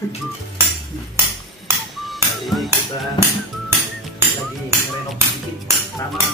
Hari ini kita lagi ngerenov sedikit taman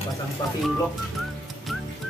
Pasang paving block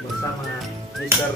bersama Mr.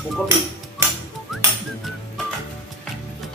Bukopi.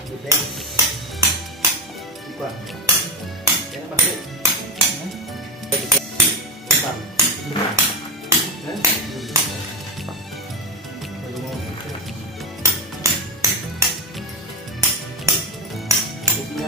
Ya Iklan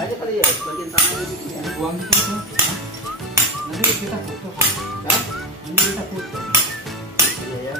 aja kali ya, sebagian tangan sini ya. Buang itu tuh. Nanti kita foto. Hah? Nanti kita foto. Iya ya.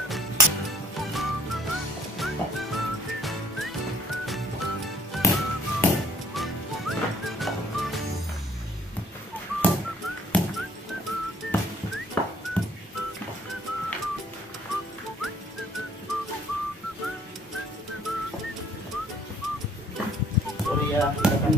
Sorry ya, kita kan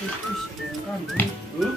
这不行啊你看嗯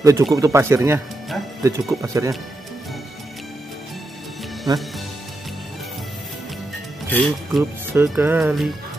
Udah cukup tuh pasirnya. Hah? Udah cukup pasirnya. Hah? Cukup sekali.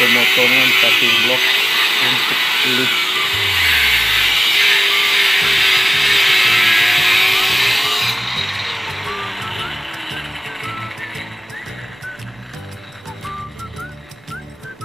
Pemotongan paving block untuk lift.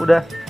Udah.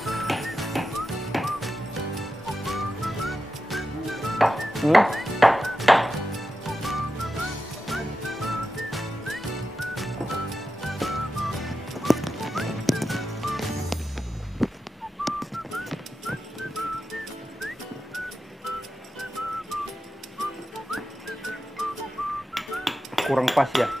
Kurang pas ya.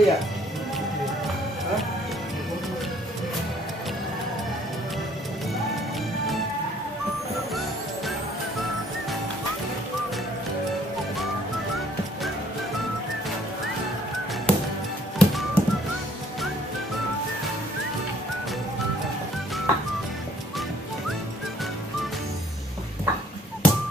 Ya? Hah?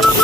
la